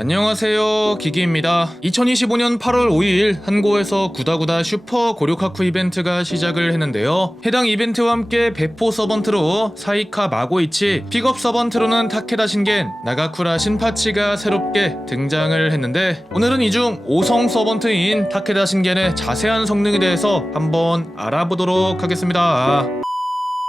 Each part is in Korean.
안녕하세요. 기기입니다. 2025년 8월 5일 한고에서 구다구다 슈퍼 고료카쿠 이벤트가 시작을 했는데요. 해당 이벤트와 함께 배포 서번트로 사이카 마고이치 픽업 서번트로는 타케다 신겐 나가쿠라 신파치가 새롭게 등장을 했는데 오늘은 이 중 5성 서번트인 타케다 신겐의 자세한 성능에 대해서 한번 알아보도록 하겠습니다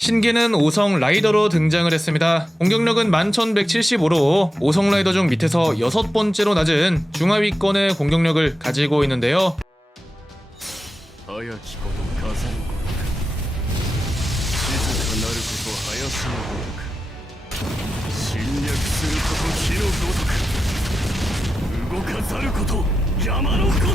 신기는 5성 라이더로 등장을 했습니다. 공격력은 1175로 5성 라이더 중 밑에서 여섯 번째로 낮은 중하위권의 공격력을 가지고 있는데요.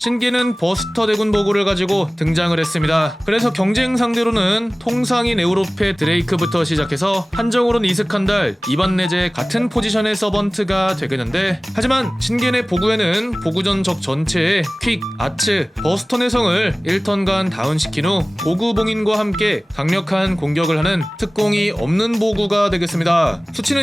신기는 버스터 대군 보고를 가지고 등장을 했습니다. 그래서 경쟁 상대로는 통상인 에우로페 드레이크부터 시작해서 한정으로는 이스칸달, 이반네제 같은 포지션의 서번트가 되겠는데 하지만 신겐의 보구에는 보구전 적 전체에 퀵, 아츠, 버스터 내성을 1턴간 다운시킨 후 보구 봉인과 함께 강력한 공격을 하는 특공이 없는 보구가 되겠습니다. 수치는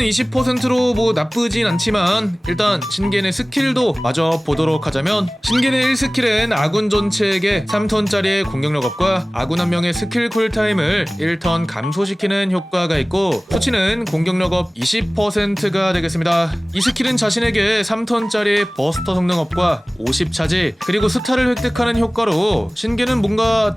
20%로 뭐 나쁘진 않지만 일단 신겐의 스킬도 마저 보도록 하자면 신겐의 1스킬 은 아군 전체에게 3턴짜리의 공격력 업과 아군 한 명의 스킬 쿨타임을 1턴 감소시키는 효과가 있고 수치는 공격력 업 20%가 되겠습니다. 이 스킬은 자신에게 3턴짜리 버스터 성능 업과 50차지 그리고 스타를 획득하는 효과로 신개는 뭔가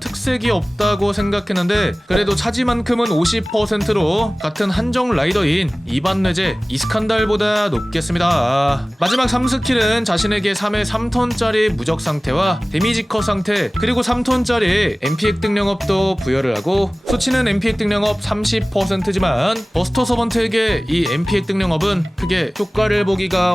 특색이 없다고 생각했는데 그래도 차지만큼은 50%로 같은 한정 라이더인 이반네제 이스칸달보다 높겠습니다. 마지막 3스킬은 자신에게 3의 3턴짜리 무적 상 태와 데미지 컷 상태 그리고 3턴짜리 MP 획득 영업도 부여를 하고 수치는 MP 획득 영업 30%지만 버스터 서번트에게 이 MP 획득 영업은 크게 효과를 보기가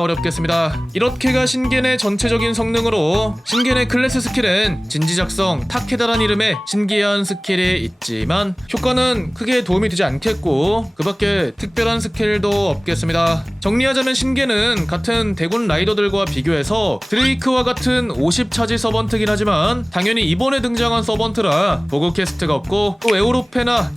어렵겠습니다. 이렇게가 신겐의 전체적인 성능으로 신겐의 클래스 스킬은 진지 작성 타케다란 이름의 신기한 스킬이 있지만 효과는 크게 도움이 되지 않겠고 그 밖에 특별한 스킬도 없겠습니다. 정리하자면 신겐은 같은 대군 라이더들과 비교해서 드레이크와 같은 50 차지 서번트긴 하지만 당연히 이번에 등장한 서번트라 보그 캐스트가 없고 또 에우로페나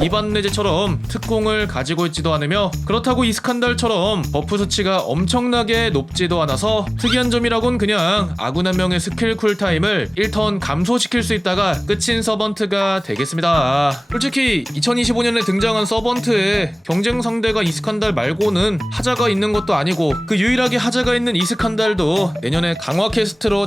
이반네제처럼 특공을 가지고 있지도 않으며 그렇다고 이스칸달처럼 버프 수치가 엄청나게 높지도 않아서 특이한 점이라곤 그냥 아군 한 명의 스킬 쿨타임을 1턴 감소시킬 수 있다가 끝인 서번트가 되겠습니다. 솔직히 2025년에 등장한 서번트에 경쟁 상대가 이스칸달 말고는 하자가 있는 것도 아니고 그 유일하게 하자가 있는 이스칸달도 내년에 강화 캐스트로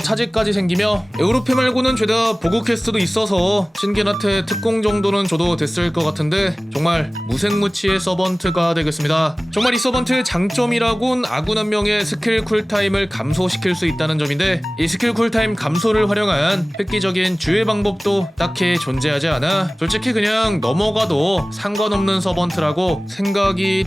차지까지 생 기며 에우로페 말고는 죄다 보고 캐스트도 있어서 신겐한테 특공 정도는 줘도 됐을 것 같은데 정말 무색무취의 서번트가 되겠습니다. 정말 이 서번트의 장점이라곤 아군 한 명의 스킬 쿨타임을 감소시킬 수 있다는 점인데 이 스킬 쿨타임 감소를 활용한 획기적인 주의 방법도 딱히 존재하지 않아 솔직히 그냥 넘어가도 상관없는 서번트라고 생각이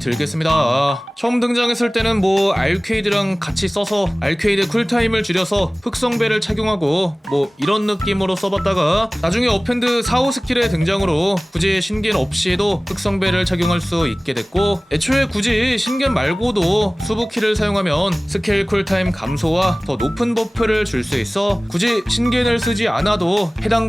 들겠습니다. 처음 등장했을 때는 뭐 알케이드랑 같이 써서 알케이드 쿨타임을 줄여서 흑성배를 착용하고 뭐 이런 느낌으로 써봤다가 나중에 어펜드 4, 5 스킬의 등장으로 굳이 신겐 없이도 흑성배를 착용할 수 있게 됐고 애초에 굳이 신겐 말고도 수부키를 사용하면 스킬 쿨타임 감소와 더 높은 버프를 줄 수 있어 굳이 신겐을 쓰지 않아도 해당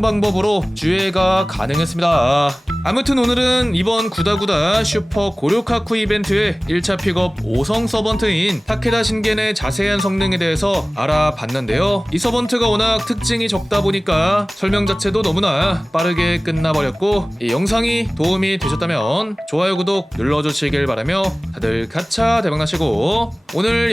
방법으로 주회가 가능했습니다. 아무튼 오늘은 이번 구다구다 슈퍼 고료카쿠 이벤트의 1차 픽업 5성 서번트인 타케다 신겐의 자세한 성능에 대해서 알아봤는데요. 이 서번트가 워낙 특징이 적다 보니까 설명 자체도 너무나 빠르게 끝나버렸고 이 영상이 도움이 되셨다면 좋아요 구독 눌러주시길 바라며 다들 가차 대박나시고 오늘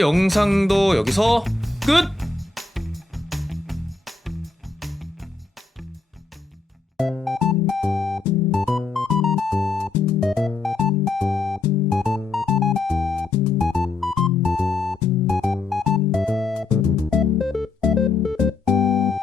영상도 여기서 끝!